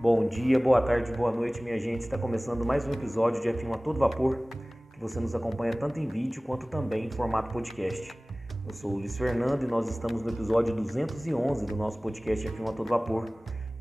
Bom dia, boa tarde, boa noite, minha gente. Está começando mais um episódio de F1 a todo vapor, que você nos acompanha tanto em vídeo quanto também em formato podcast. Eu sou o Luiz Fernando e nós estamos no episódio 211 do nosso podcast F1 a todo vapor.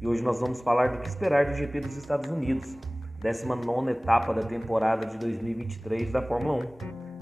E hoje nós vamos falar do que esperar do GP dos Estados Unidos, 19 etapa da temporada de 2023 da Fórmula 1.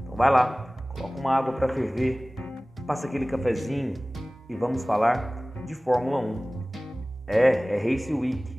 Então vai lá, coloca uma água para ferver, passa aquele cafezinho e vamos falar de Fórmula 1. É, é Race Week.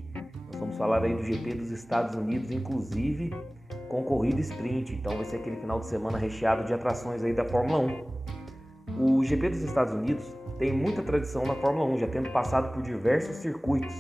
Falar aí do GP dos Estados Unidos, inclusive com corrida sprint. Então vai ser aquele final de semana recheado de atrações aí da Fórmula 1. O GP dos Estados Unidos tem muita tradição na Fórmula 1, já tendo passado por diversos circuitos,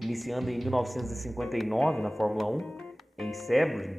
iniciando em 1959 na Fórmula 1 em Sebring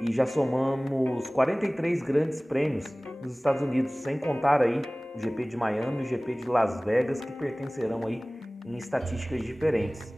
e já somamos 43 grandes prêmios nos Estados Unidos, sem contar aí o GP de Miami e o GP de Las Vegas que pertencerão aí em estatísticas diferentes.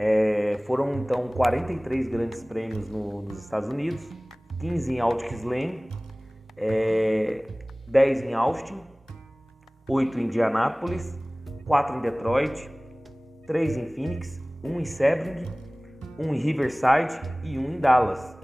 É, foram então 43 grandes prêmios no, nos Estados Unidos, 15 em Lane, é, 10 em Austin, 8 em Indianápolis, 4 em Detroit, 3 em Phoenix, 1 em Sebring, 1 em Riverside e 1 em Dallas.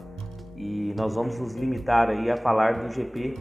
E nós vamos nos limitar aí a falar do GP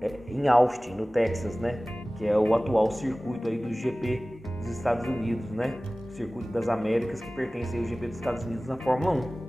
é, em Austin, no Texas, né? Que é o atual circuito aí do GP dos Estados Unidos, né? Circuito das Américas que pertence ao GP dos Estados Unidos na Fórmula 1.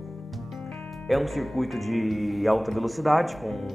É um circuito de alta velocidade, com,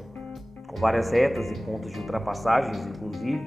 com várias retas e pontos de ultrapassagens, inclusive,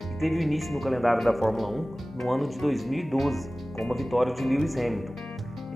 e teve início no calendário da Fórmula 1 no ano de 2012, com uma vitória de Lewis Hamilton.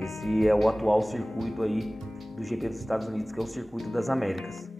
Esse é o atual circuito aí do GP dos Estados Unidos, que é o circuito das Américas.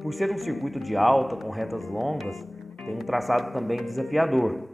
Por ser um circuito de alta, com retas longas, tem um traçado também desafiador,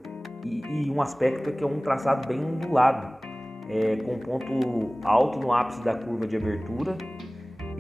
e, um aspecto é que é um traçado bem ondulado, é, com ponto alto no ápice da curva de abertura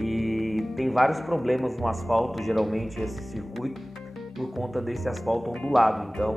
e tem vários problemas no asfalto, geralmente esse circuito, por conta desse asfalto ondulado. Então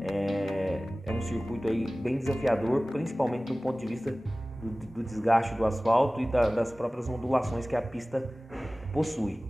é, é um circuito aí bem desafiador, principalmente do ponto de vista do, do desgaste do asfalto e da, das próprias ondulações que a pista possui.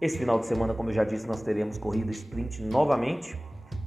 Esse final de semana, como eu já disse, nós teremos corrida sprint novamente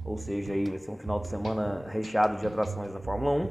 ou seja, aí vai ser um final de semana recheado de atrações na Fórmula 1.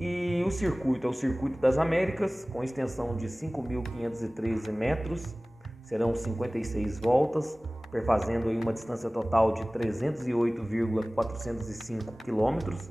E o circuito é o Circuito das Américas, com extensão de 5.513 metros, serão 56 voltas, perfazendo aí uma distância total de 308,405 quilômetros.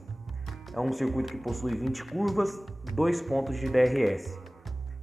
É um circuito que possui 20 curvas, 2 pontos de DRS.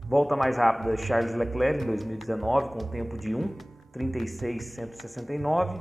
Volta mais rápida Charles Leclerc em 2019 com tempo de 1:36.169 e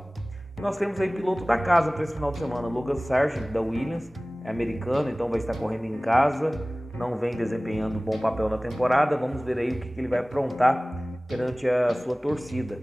nós temos aí piloto da casa para esse final de semana, Logan Sargent da Williams, é americano, então vai estar correndo em casa, não vem desempenhando um bom papel na temporada. Vamos ver aí o que, que ele vai aprontar perante a sua torcida.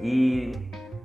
E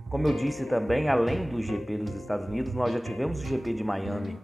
como eu disse também, além do GP dos Estados Unidos, nós já tivemos o GP de Miami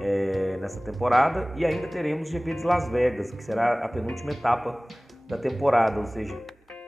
é, nessa temporada. E ainda teremos o GP de Las Vegas, que será a penúltima etapa da temporada, ou seja,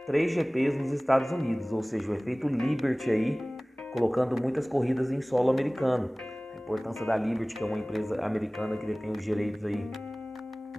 três GPs nos Estados Unidos, ou seja, o efeito Liberty aí colocando muitas corridas em solo americano. A importância da Liberty, que é uma empresa americana que detém os direitos aí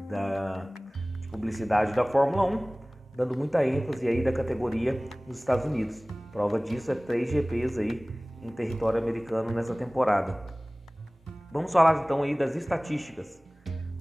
da, de publicidade da Fórmula 1, dando muita ênfase aí da categoria nos Estados Unidos. Prova disso é três GPs aí em território americano nessa temporada. Vamos falar então aí das estatísticas.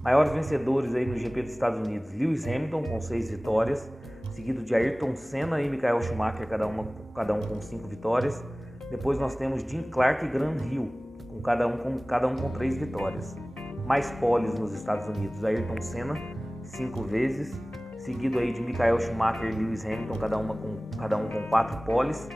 Maiores vencedores aí no GP dos Estados Unidos: Lewis Hamilton com seis vitórias, seguido de Ayrton Senna e Michael Schumacher, cada, uma, cada um com cinco vitórias. Depois nós temos Jim Clark e Graham Hill, com cada um com, cada um com três vitórias. Mais poles nos Estados Unidos, Ayrton Senna, cinco vezes, seguido aí de Michael Schumacher e Lewis Hamilton, cada, uma com, cada um com quatro poles,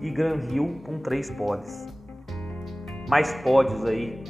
e Graham Hill com três poles. Mais pódios aí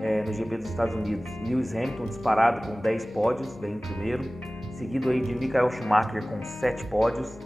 é, no GP dos Estados Unidos. Lewis Hamilton disparado com 10 pódios, vem em primeiro, seguido aí de Michael Schumacher com 7 pódios.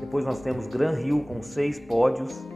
Depois nós temos Graham Hill com 6 pódios,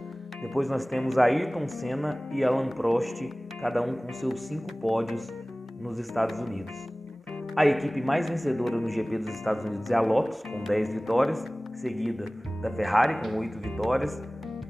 depois nós temos Ayrton Senna e Alan Prost, cada um com seus cinco pódios nos Estados Unidos. A equipe mais vencedora no GP dos Estados Unidos é a Lotus, com 10 vitórias, seguida da Ferrari, com 8 vitórias,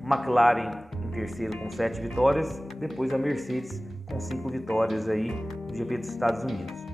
McLaren em terceiro com 7 vitórias, depois a Mercedes com 5 vitórias aí no GP dos Estados Unidos.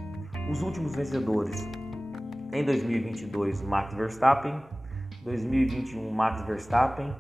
Os últimos vencedores em 2022, Max Verstappen, 2021, Max Verstappen,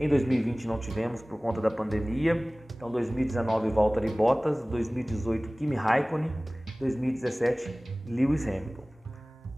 em 2020 não tivemos por conta da pandemia. Então 2019 volta de Bottas, 2018 Kimi Raikkonen 2017 Lewis Hamilton.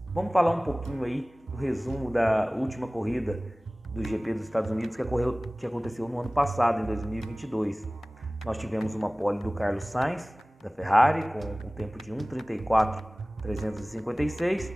Vamos falar um pouquinho aí do resumo da última corrida do GP dos Estados Unidos que, ocorreu, que aconteceu no ano passado, em 2022. Nós tivemos uma pole do Carlos Sainz, da Ferrari, com um tempo de 1:34.356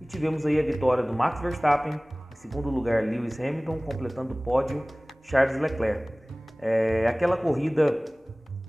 e tivemos aí a vitória do Max Verstappen, em segundo lugar Lewis Hamilton, completando o pódio Charles Leclerc. É, aquela corrida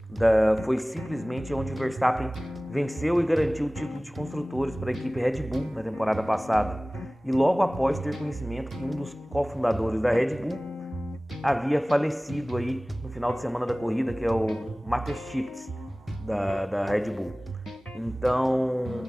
da, foi simplesmente onde Verstappen venceu e garantiu o título de construtores para a equipe Red Bull na temporada passada. E logo após ter conhecimento que um dos cofundadores da Red Bull havia falecido aí no final de semana da corrida, que é o Matheus Chips da, da Red Bull. Então,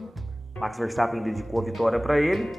Max Verstappen dedicou a vitória para ele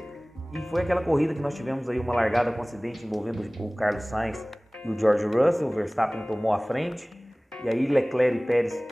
e foi aquela corrida que nós tivemos aí uma largada com acidente envolvendo o Carlos Sainz o George Russell. O Verstappen tomou a frente e aí Leclerc e Pérez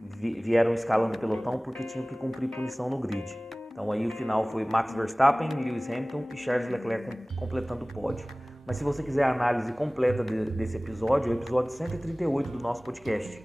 vieram escalando o pelotão porque tinham que cumprir punição no grid. Então aí o final foi Max Verstappen, Lewis Hamilton e Charles Leclerc completando o pódio. Mas se você quiser a análise completa de, desse episódio, é o episódio 138 do nosso podcast.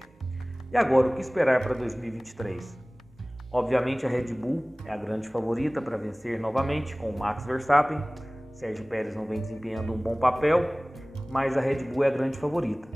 E agora, o que esperar para 2023? Obviamente a Red Bull é a grande favorita para vencer novamente com o Max Verstappen. Sérgio Pérez não vem desempenhando um bom papel, mas a Red Bull é a grande favorita.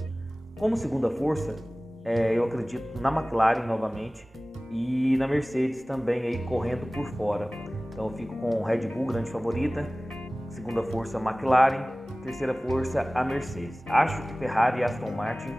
Como segunda força, é, eu acredito na McLaren novamente e na Mercedes também aí correndo por fora. Então eu fico com Red Bull grande favorita, segunda força McLaren, terceira força a Mercedes. Acho que Ferrari e Aston Martin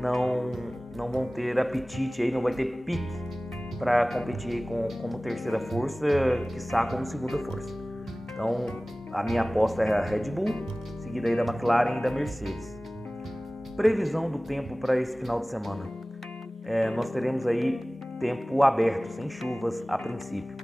não não vão ter apetite aí, não vai ter pique para competir com, como terceira força, que está como segunda força. Então a minha aposta é a Red Bull, seguida aí da McLaren e da Mercedes. Previsão do tempo para esse final de semana. É, nós teremos aí tempo aberto, sem chuvas a princípio.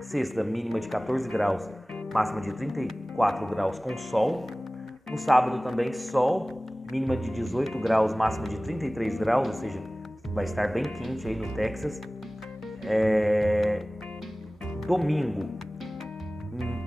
Sexta, mínima de 14 graus, máxima de 34 graus com sol. No sábado também sol, mínima de 18 graus, máxima de 33 graus, ou seja, vai estar bem quente aí no Texas. É... Domingo,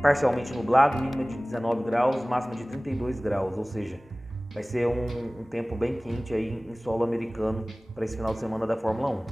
parcialmente nublado, mínima de 19 graus, máxima de 32 graus, ou seja, vai ser um, um tempo bem quente aí em solo americano para esse final de semana da Fórmula 1.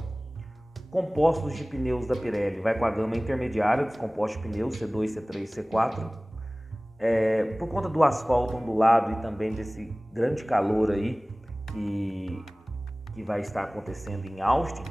Compostos de pneus da Pirelli, vai com a gama intermediária dos compostos de pneus C2, C3, C4. É, por conta do asfalto ondulado e também desse grande calor aí que, que vai estar acontecendo em Austin,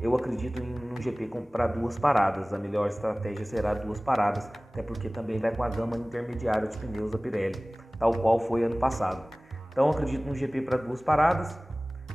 eu acredito em um GP para duas paradas. A melhor estratégia será duas paradas, até porque também vai com a gama intermediária de pneus da Pirelli, tal qual foi ano passado. Então acredito num GP para duas paradas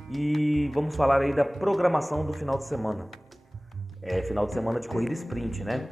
e vamos falar aí da programação do final de semana. É final de semana de corrida sprint, né?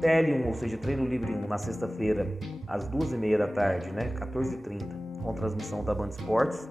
TL1, ou seja, treino livre 1 na sexta-feira às 2h30 da tarde, né? 14h30, com transmissão da Band Esportes.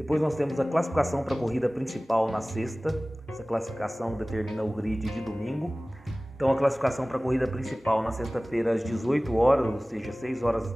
Depois nós temos a classificação para a corrida principal na sexta. Essa classificação determina o grid de domingo. Então a classificação para a corrida principal na sexta-feira às 18 horas, ou seja, 6 horas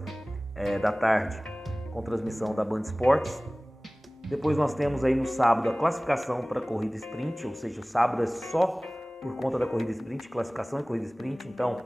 é, da tarde, com transmissão da Band Esportes. Depois nós temos aí no sábado a classificação para a corrida sprint, ou seja, o sábado é só por conta da corrida sprint, classificação e corrida sprint. Então,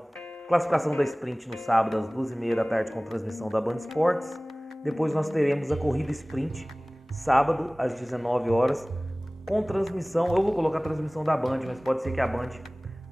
classificação da sprint no sábado às 2h30 da tarde com transmissão da Band Esportes. Depois nós teremos a corrida sprint sábado às 19 horas com transmissão. Eu vou colocar a transmissão da Band, mas pode ser que a Band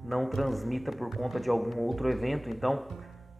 não transmita por conta de algum outro evento. Então,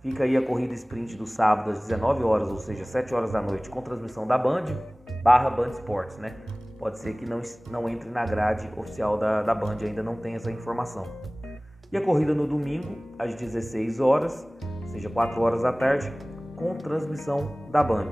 fica aí a corrida sprint do sábado às 19 horas, ou seja, 7 horas da noite, com transmissão da Band barra Band Sports, né? Pode ser que não, não entre na grade oficial da, da Band, ainda não tem essa informação. E a corrida no domingo, às 16 horas, ou seja, 4 horas da tarde, com transmissão da Band.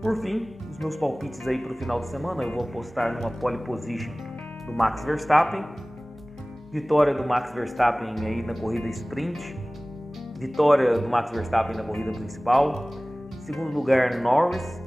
Por fim, os meus palpites aí para o final de semana, eu vou apostar numa pole position do Max Verstappen, vitória do Max Verstappen aí na corrida sprint, vitória do Max Verstappen na corrida principal, segundo lugar Norris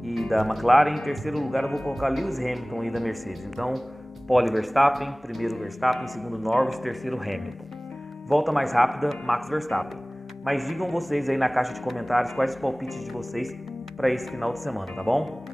e da McLaren, em terceiro lugar eu vou colocar Lewis Hamilton aí da Mercedes. Então, pole Verstappen, primeiro Verstappen, segundo Norris, terceiro Hamilton. Volta mais rápida, Max Verstappen. Mas digam vocês aí na caixa de comentários quais palpites de vocês para esse final de semana, tá bom?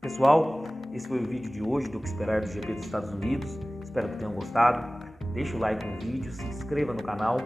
Pessoal, esse foi o vídeo de hoje do que esperar do GP dos Estados Unidos. Espero que tenham gostado. Deixe o like no vídeo, se inscreva no canal,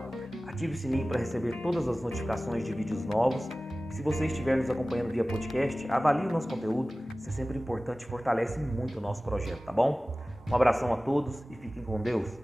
ative o sininho para receber todas as notificações de vídeos novos. Se você estiver nos acompanhando via podcast, avalie o nosso conteúdo, isso é sempre importante e fortalece muito o nosso projeto, tá bom? Um abração a todos e fiquem com Deus.